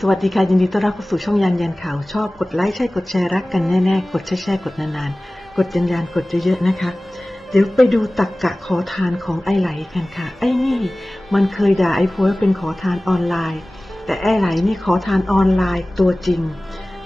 สวัสดีค่ะ ยินดีต้อนรับเข้าสู่ช่องยันยันข่าว ชอบกดไลค์ใช่กดแชร์รักกันแน่ๆ กดแชร์แชร์กดนานๆ กดยันยันกดเยอะๆนะคะ เดี๋ยวไปดูตักกะขอทานของไอ้ไหลกันค่ะ ไอ้นี่ มันเคยด่าไอ้พวยว่าเป็นขอทานออนไลน์ แต่ไอ้ไหลนี่ขอทานออนไลน์ตัวจริง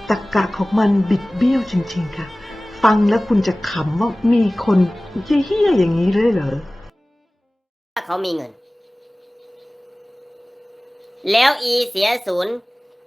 ตักกะของมันบิดเบี้ยวจริง ๆ ค่ะ ฟังแล้วคุณจะขำว่ามีคนเฮี้ยอย่างนี้เลยเหรอถ้าเขามีเงิน แล้วอีเสียศูนย์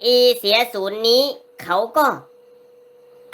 อีเสียศูนย์นี้เขาก็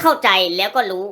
เข้าใจแล้วก็รู้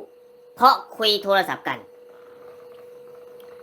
เพราะคุยโทรศัพท์กัน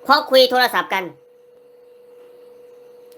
เพราะคุยโทรศัพท์กัน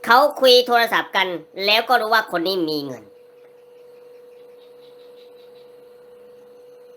เขาคุยโทรศัพท์กัน แล้วก็รู้ว่าคนนี้มีเงิน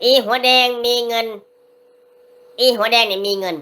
อีหัวแดงมีเงิน อีหัวแดงเนี่ยมีเงิน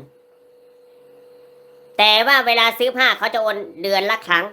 แต่ว่าเวลาซื้อผ้าเขาจะโอนเดือนละครั้ง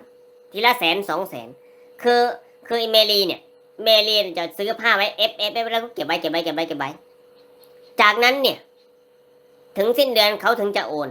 ทีละแสนสองแสน คือคืออีเมลีเนี่ย เมลีนจะซื้อผ้าไว้เอฟเอฟเอฟแล้วก็เก็บไว้เก็บไว้เก็บไว้เก็บไว้ จากนั้นเนี่ย ถึงสิ้นเดือนเขาถึงจะโอน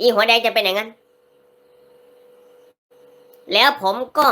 อีหัวแดงจะเป็นอย่างนั้น แล้วผมก็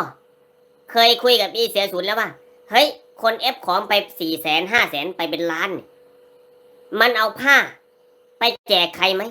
เคยคุยกับอีเสียศูนย์แล้วว่า เฮ้ย คนเอฟของไปสี่แสนห้าแสนไปเป็นล้าน มันเอาผ้า ไปแจกใครไหม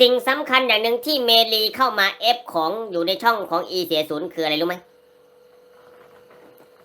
สิ่งสำคัญอย่างหนึ่งที่เมลีเข้ามาเอฟของอยู่ในช่องของอีเสียศูนย์คืออะไรรู้ไหม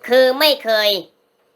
คือไม่เคย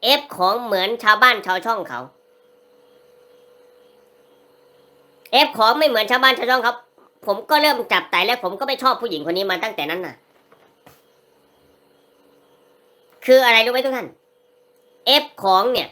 เอฟของเหมือนชาวบ้านชาวช่องเขาเอฟของไม่เหมือนชาวบ้านชาวช่องครับ ผมก็เริ่มจับไตแล้วผมก็ไม่ชอบผู้หญิงคนนี้มาตั้งแต่นั้นน่ะ คืออะไรรู้ไหมทุกท่านเอฟของเนี่ย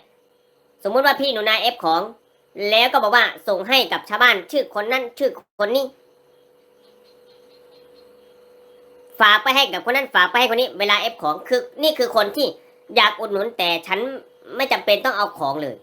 สมมุติว่าพี่หนูนาเอฟของ แล้วก็บอกว่าส่งให้กับชาวบ้าน ชื่อคนนั้นชื่อคนนี้ ฝากไปให้กับคนนั้นฝากไปให้คนนี้ เวลาเอฟของคือ นี่คือคนที่อยากอุดหนุนแต่ฉันไม่จำเป็นต้องเอาของเลย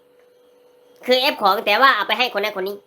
คือเอฟของแต่ว่าเอาไปให้คนนั้นคนนี้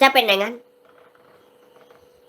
จะเป็นอย่างนั้น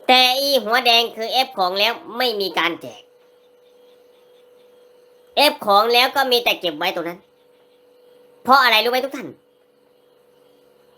แต่อีหัวแดงคือเอฟของแล้วไม่มีการแจกเอฟของแล้วก็มีแต่เก็บไว้ตรงนั้น เพราะอะไรรู้ไหมทุกท่าน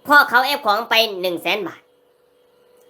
เพราะเขาเอฟของไปหนึ่งแสนบาท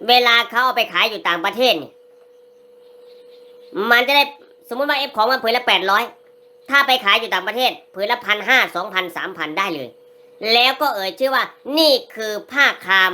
เวลาเขาเอาไปขายอยู่ต่างประเทศเนี่ยมันจะได้สมมติว่าเอฟของมันผืนละแปดร้อยถ้าไปขายอยู่ต่างประเทศผืนละพันห้าสองพันสามพันได้เลย แล้วก็เอ่ยชื่อว่า นี่คือผ้าคาม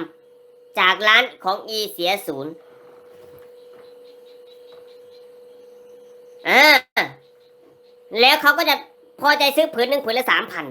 จากร้านของอีเสียศูนย์อ่าแล้วเขาก็จะพอใจซื้อผืนหนึ่งผืนละสามพัน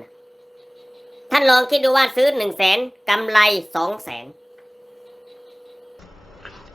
ท่านลองคิดดูว่าซื้อหนึ่งแสนกำไรสองแสน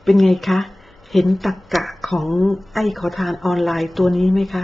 เป็นไงคะ เห็นตักกะของไอ้ขอทานออนไลน์ตัวนี้ไหมคะ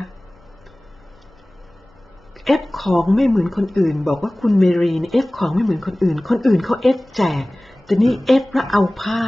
เอฟของไม่เหมือนคนอื่น บอกว่าคุณเมรีนเอฟของไม่เหมือนคนอื่น คนอื่นเขาเอฟแจกแต่นี่เอฟแล้วเอาผ้า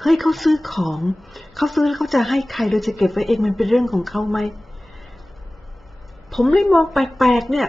เฮ้ยเขาซื้อของเขาซื้อแล้วเขาจะให้ใครหรือจะเก็บไว้เองมันเป็นเรื่องของเขาไหมผมเลยมองแปลกๆเนี่ย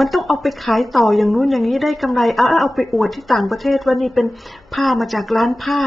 มันต้องเอาไปขายต่ออย่างนู้นอย่างนี้ได้กำไรเอาเอาไปอวดที่ต่างประเทศว่านี่เป็นผ้ามาจากร้านผ้า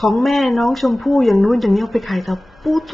ของแม่น้องชมพู่อย่างนู้นอย่างนี้เอาไปขายต่อปูโถ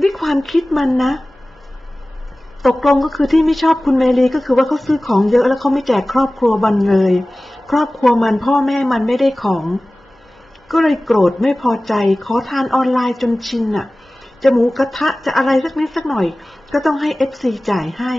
ด้วยความคิดมันนะ ตกลงก็คือที่ไม่ชอบคุณเมลีก็คือว่าเขาซื้อของเยอะแล้วเขาไม่แจกครอบครัวมันเลย ครอบครัวมันพ่อแม่มันไม่ได้ของ ก็เลยโกรธไม่พอใจขอทานออนไลน์จนชินอะ จะหมูกระทะจะอะไรสักนิดสักหน่อย ก็ต้องให้เอฟซีจ่ายให้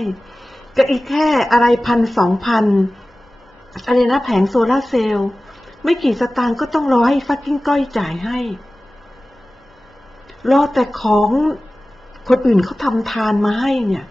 ก็อีกแค่อะไรพันสองพันอะไรนะแผงโซลาเซลล์ไม่กี่สตางค์ก็ต้องรอให้ฟักกิ้งก้อยจ่ายให้ รอแต่ของคนอื่นเขาทำทานมาให้เนี่ย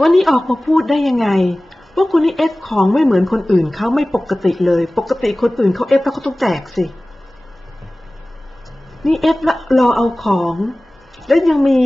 วันนี้ออกมาพูดได้ยังไงว่าคุณนี่เอฟของไม่เหมือนคนอื่นเขาไม่ปกติเลย ปกติคนอื่นเขาเอฟแล้วเขาต้องแจกสิ นี่เอฟล้วรอเอาของ แล้วยังมี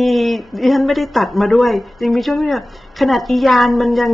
ดิฉันไม่ได้ตัดมาด้วย ยังมีช่วงนี้ขนาดอียานมันยัง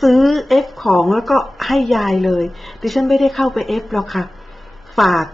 ซื้อเอฟของแล้วก็ให้ยายเลย ดิฉันไม่ได้เข้าไปเอฟหรอกค่ะ ฝาก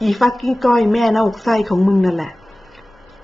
อีฟักกิ้งก้อยแม่หน้าอกไส้ของมึงนั่นแหละ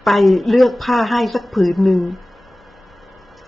ไปเลือกผ้าให้สักผืนหนึ่ง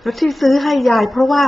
แล้วที่ซื้อให้ยายเพราะว่า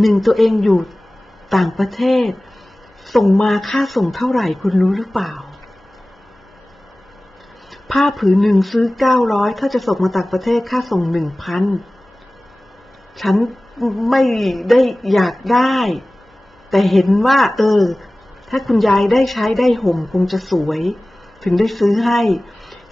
หนึ่งตัวเองอยู่ต่างประเทศ ส่งมาค่าส่งเท่าไหร่คุณรู้หรือเปล่า ผ้าผืนหนึ่งซื้อเก้าร้อยถ้าจะส่งมาต่างประเทศค่าส่งหนึ่งพันฉันไม่ได้อยากได้ แต่เห็นว่า เออ ถ้าคุณยายได้ใช้ได้ห่มคงจะสวย ถึงได้ซื้อให้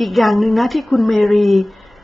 อีกอย่างหนึ่งนะที่คุณเมรี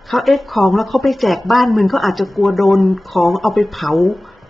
เขาเอฟของแล้วเขาไปแจกบ้านมึงก็อาจจะกลัวโดนของเอาไปเผา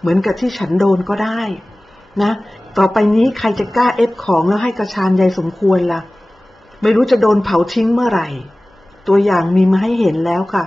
เหมือนกับที่ฉันโดนก็ได้ นะ ต่อไปนี้ใครจะกล้าเอฟของแล้วให้กระชานยายสมควรล่ะ ไม่รู้จะโดนเผาทิ้งเมื่อไหร่ ตัวอย่างมีมาให้เห็นแล้วค่ะ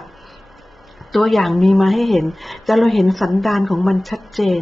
ตัวอย่างมีมาให้เห็นจะเราเห็นสันดานของมันชัดเจน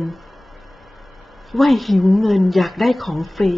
ว่าหิวเงินอยากได้ของฟรี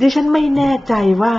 ดิฉันไม่แน่ใจว่า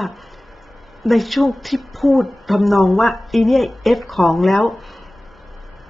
ในช่วงที่พูดทำนองว่าอีเนี่ยเอฟของแล้ว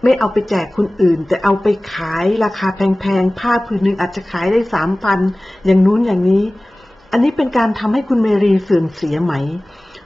ไม่เอาไปแจกคนอื่น แต่เอาไปขายราคาแพงๆ ผ้าผืนหนึ่งอาจจะขายได้สามพันอย่างนู้นอย่างนี้ อันนี้เป็นการทำให้คุณเมรีเสื่อมเสียไหม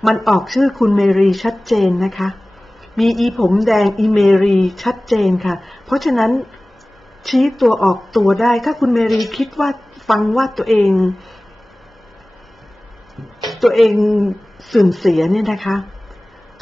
มันออกชื่อคุณเมรีชัดเจนนะคะ มีอีผมแดงอีเมรีชัดเจนค่ะ เพราะฉะนั้นชี้ตัวออกตัวได้ ถ้าคุณเมรีคิดว่าฟังว่าตัวเอง ตัวเองเสื่อมเสียเนี่ยนะคะ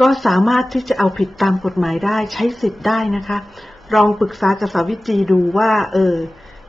ก็สามารถที่จะเอาผิดตามกฎหมายได้ใช้สิทธิ์ได้นะคะ ลองปรึกษากับสาวิตรีดูว่า เออ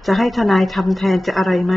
จะให้ทนายทำแทนจะอะไรไหม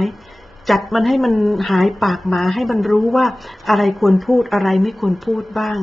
จัดมันให้มันหายปากหมาให้มันรู้ว่าอะไรควรพูดอะไรไม่ควรพูดบ้าง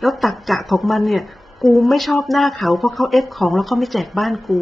แล้วตักกะของมันเนี่ย กูไม่ชอบหน้าเขาเพราะเขาเอฟของแล้วเขาไม่แจกบ้านกู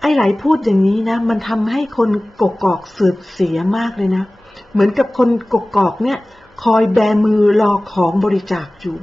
ไอ้ไหลพูดอย่างนี้นะ มันทำให้คนกกอกเสื่อมเสียมากเลยนะ เหมือนกับคนกกอกเนี่ย คอยแบมือรอของบริจาคอยู่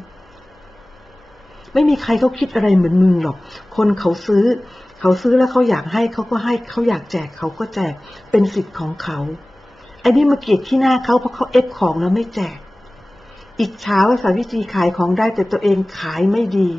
ไม่มีใครเขาคิดอะไรเหมือนมึงหรอก คนเขาซื้อ เขาซื้อแล้วเขาอยากให้เขาก็ให้เขาอยากแจกเขาก็แจกเป็นสิทธิ์ของเขาไอ้นี่มาเกลียดที่หน้าเขาเพราะเขาเอฟของแล้วไม่แจกอิจฉาว่าสาวิตรีขายของได้แต่ตัวเองขายไม่ดี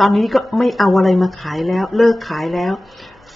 ตอนนี้ก็ไม่เอาอะไรมาขายแล้ว เลิกขายแล้ว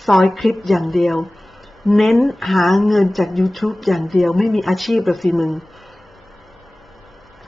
ซอยคลิปอย่างเดียว เน้นหาเงินจาก YouTube อย่างเดียวไม่มีอาชีพแบบสิมึง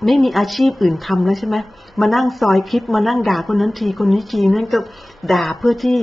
ไม่มีอาชีพอื่นทำแล้วใช่ไหมมานั่งซอยคลิปมานั่งด่าคนนั้นทีคนนี้ทีนั่นก็ด่าเพื่อที่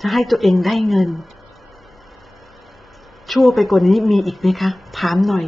จะให้ตัวเองได้เงิน ชั่วไปกว่านี้มีอีกไหมคะ ถามหน่อย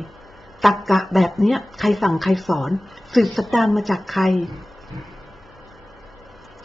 ตักกะแบบเนี้ย ใครสั่งใครสอน สืบสันดานมาจากใคร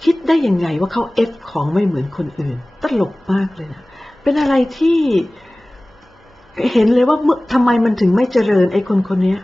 คิดได้ยังไงว่าเขาเอฟของไม่เหมือนคนอื่น ตลกมากเลยนะ เป็นอะไรที่เห็นเลยว่าเมื่อทำไมมันถึงไม่เจริญไอ้คนคนเนี้ย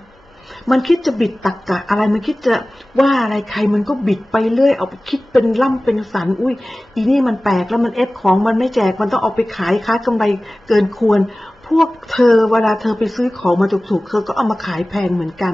มันคิดจะบิดตักกะอะไรมันคิดจะว่าอะไรใครมันก็บิดไปเรื่อยเอาไปคิดเป็นล่ำเป็นสันอุ้ยอีนี่มันแปลกแล้วมันเอฟของมันไม่แจกมันต้องเอาไปขายค้ากำไรเกินควร พวกเธอเวลาเธอไปซื้อของมาถูกๆเธอก็เอามาขายแพงเหมือนกัน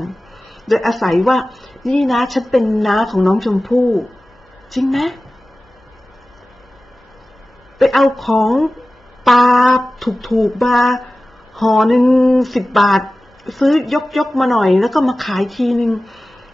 โดยอาศัยว่านี่นะฉันเป็นน้าของน้องชมพู่ จริงไหมไปเอาของปลาถูกๆมาห่อหนึ่งสิบบาท ซื้อยกยกๆมาหน่อย แล้วก็มาขายทีหนึ่ง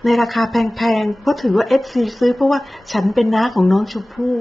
ในราคาแพงๆเพราะถือว่าเอฟซีซื้อเพราะว่าฉันเป็นน้าของน้องชมพู่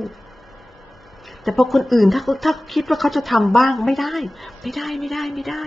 แต่พอคนอื่นถ้าถ้าคิดว่าเขาจะทำบ้างไม่ได้ ไม่ได้ไม่ได้ไม่ได้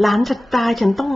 หลานฉันตายฉันต้อง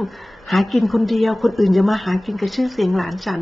หากินคนเดียว คนอื่นอย่ามาหากินกับชื่อเสียงหลานฉัน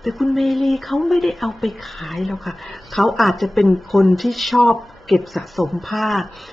แต่คุณเมลีเขาไม่ได้เอาไปขายแล้วค่ะ เขาอาจจะเป็นคนที่ชอบเก็บสะสมผ้า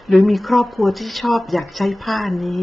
หรือมีครอบครัวที่ชอบอยากใช้ผ้านี้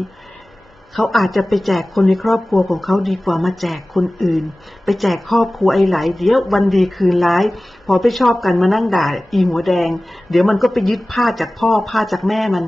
เขาอาจจะไปแจกคนในครอบครัวของเขาดีกว่ามาแจกคนอื่น ไปแจกครอบครัวไอ้ไหลเดี๋ยววันดีคืนร้าย พอไปชอบกันมานั่งด่าอีหัวแดง เดี๋ยวมันก็ไปยึดผ้าจากพ่อผ้าจากแม่มัน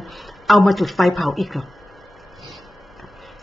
เอามาจุดไฟเผาอีกหรอก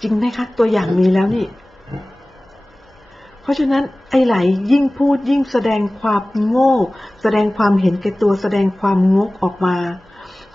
จริงไหมคะตัวอย่างมีแล้วนี่ เพราะฉะนั้นไอ้ไหลยิ่งพูดยิ่งแสดงความโง่ แสดงความเห็นแก่ตัวแสดงความงกออกมา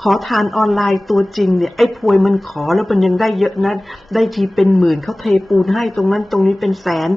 ขอทานออนไลน์ตัวจริงเนี่ยไอ้พวยมันขอแล้วมันยังได้เยอะนะได้ทีเป็นหมื่นเขาเทปูนให้ตรงนั้นตรงนี้เป็นแสน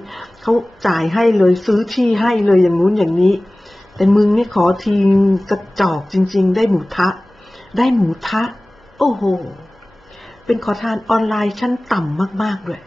เขาจ่ายให้เลยซื้อที่ให้เลยอย่างนู้นอย่างนี้ แต่มึงนี่ขอทีกระจอกจริง ๆ ได้หมูทะ ได้หมูทะ โอ้โห เป็นขอทานออนไลน์ชั้นต่ำมากๆด้วย